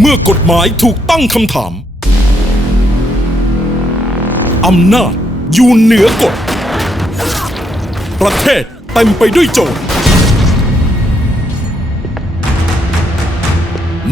เมื่อกฎหมายถูกตั้งคำถาม อำนาจอยู่เหนือกฎ ประเทศเต็มไปด้วยโจร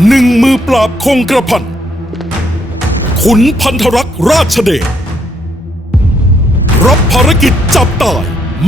หนึ่งมือปราบคงกระพัน ขุนพันธรักษ์ราชเดช รับภารกิจจับตาย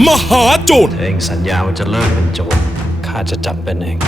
มหาโจรเองสัญญาว่าจะเลิกเป็นโจรข้าจะจับเป็นเอง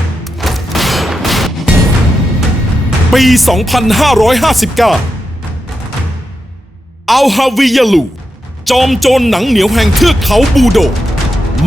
2559 อัลฮาวิยาลู จอมโจรหนังเหนียวแห่งเทือกเขาบูโด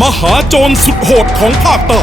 มหาโจรสุดโหดของภาคใต้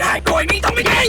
ได้โดยไม่ต้องไม่ได้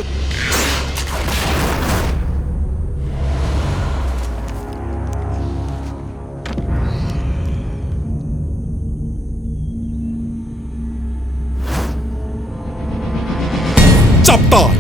จับตาย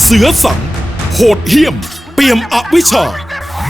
เสือสัง โหดเหี้ยม เปี่ยมอวิชชา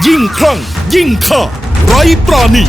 ยิ่งคลั่ง ยิ่งฆ่า ไร้ปราณี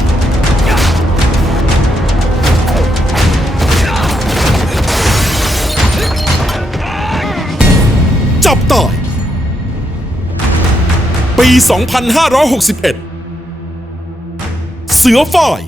จับตาย ปี 2561 เสือฝ่าย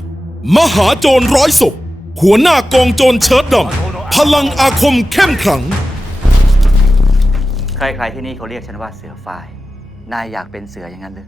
มหาโจรร้อยศพหัวหน้ากองโจรเชิดดำ พลังอาคมเข้มขลัง ใครๆที่นี่เขาเรียกฉันว่าเสือฝ้าย นายอยากเป็นเสืออย่างนั้นหรือ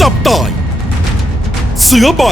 จับตาย เสือใบ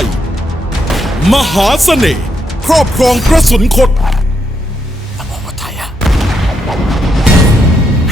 มหาเสน่ห์ครอบครองกระสุนคด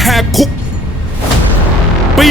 แหกคุก ปี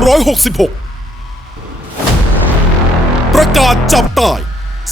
2566 ประกาศจับตาย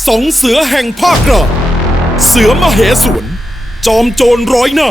สองเสือแห่งภาคกลาง เสือมเหสวน จอมโจรร้อยหน้า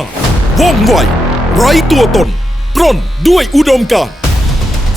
ว่องไว ไร้ตัวตน ปล้นด้วยอุดมการ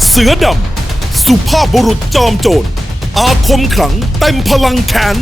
เสือดำ สุภาพบุรุษจอมโจร อาคมขลังเต็มพลังแขน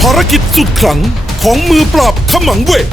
ภารกิจสุดขลังของมือปราบขมังเวท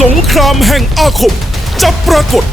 สงครามแห่งอาคมจะปรากฏ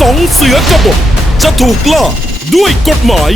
สองเสือกบฏจะถูกล่าด้วยกฎหมาย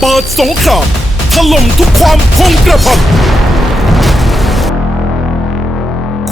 เปิดสงคราม ถล่มทุกความคงกระพัน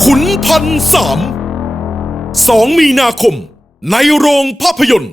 ขุนพันสามสองมีนาคม ในโรงภาพยนตร์